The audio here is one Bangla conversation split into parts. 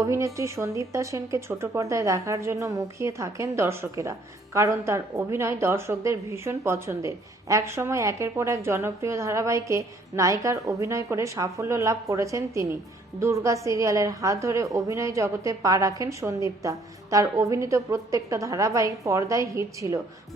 অভিনেত্রী সন্দীপ্তা সেনকে ছোট পর্দায় দেখার জন্য মুখিয়ে থাকেন দর্শকেরা, কারণ তার অভিনয় দর্শকদের ভীষণ পছন্দের। একসময় একের পর এক জনপ্রিয় ধারাবাহিকে নায়িকার অভিনয় করে সাফল্য লাভ করেছেন তিনি। দুর্গা সিরিয়ালের হাত ধরে অভিনয় জগতে পা রাখেন সন্দীপ্তা তার অভিনীত প্রত্যেকটা ধারাবাহিক পর্দায় হিট ছিল।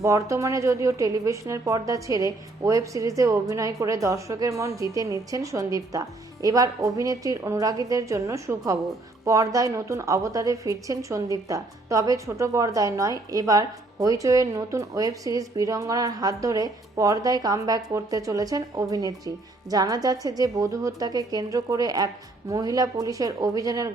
বর্তমানে যদিও টেলিভিশনের পর্দা ছেড়ে ওয়েব সিরিজে অভিনয় করে দর্শকের মন জিতে নিচ্ছেন সন্দীপ্তা এবার অভিনেত্রীর অনুরাগীদের জন্য সুখবর। পর্দায় নতুন অবতারে ফিরছেন সন্দীপ্তা তবে ছোট পর্দায় নয়, এবার হইচইয়ের নতুন ওয়েব সিরিজ বীরঙ্গনার হাত ধরে পর্দায় কামব্যাক করতে চলেছেন অভিনেত্রী। জানা যাচ্ছে যে বধূ হত্যাকে কেন্দ্র করে এক মহিলা পুলিশের অভিযানের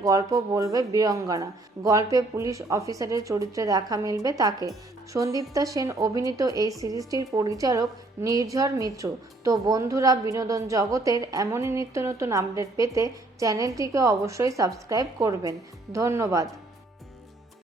গল্প বলবে বীরঙ্গনা। গল্পে পুলিশ অফিসারের চরিত্রে দেখা মিলবে তাকে। সন্দীপ্তা সেন অভিনীত এই সিরিজটির পরিচালক নির্ঝর মিত্র। তো বন্ধুরা, বিনোদন জগতের এমনই নিত্য নতুন আপডেট পেতে চ্যানেলটিকে অবশ্যই সাবস্ক্রাইব করবেন। ধন্যবাদ।